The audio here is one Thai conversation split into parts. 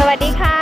สวัสดีค่ะ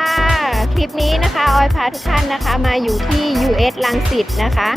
คลิปนี้นะคะ ออยพาทุกท่านนะคะ มาอยู่ที่ US ลังสิตนะคะ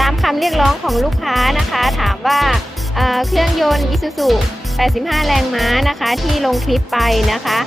ตามคำเรียกร้องของลูกค้านะคะ ถามว่าเเครื่องยนต์ Isuzu 85 แรงม้านะคะ ที่ลงคลิปไปนะคะ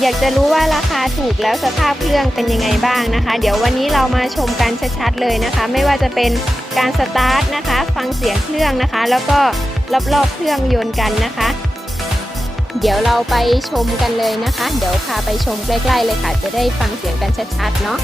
อยากจะรู้ว่าราคาถูกแล้วสภาพเครื่องเป็นยังไงบ้างนะคะ เดี๋ยววันนี้เรามาชมกันชัดๆเลยนะคะ ไม่ว่าจะเป็นการสตาร์ทนะคะ ฟังเสียงเครื่องนะคะ แล้วก็รอบๆเครื่องยนต์กันนะคะ เดี๋ยวเราไปชมกันเลยนะคะ เดี๋ยวพาไปชมใกล้ๆเลยค่ะ จะได้ฟังเสียงกันชัดๆเนาะ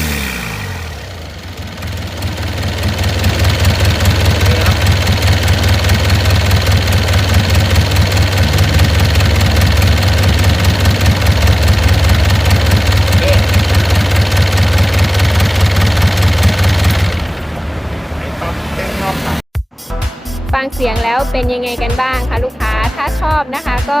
ฟังเสียงแล้วเป็นยังไงกันบ้างคะลูกค้าถ้าชอบนะคะก็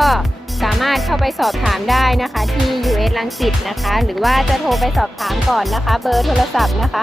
สามารถเข้าไปสอบถามได้นะคะ ที่ US ลังสิตนะคะ หรือว่าจะโทรไปสอบถามก่อนนะคะ เบอร์โทรศัพท์นะคะ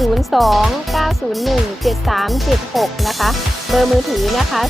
02-901-7376 นะคะ เบอร์มือถือนะคะ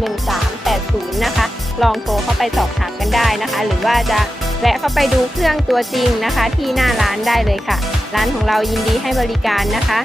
0957981380 นะคะ ลองโทรเข้าไปสอบถามกันได้นะคะ หรือว่าจะแวะเข้าไปดูเครื่องตัวจริงนะคะ ที่หน้าร้านได้เลยค่ะ ร้านของเรายินดีให้บริการนะคะ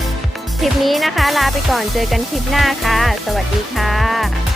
คลิปนี้นะคะ ลาไปก่อนเจอกันคลิปหน้าค่ะ สวัสดีค่ะ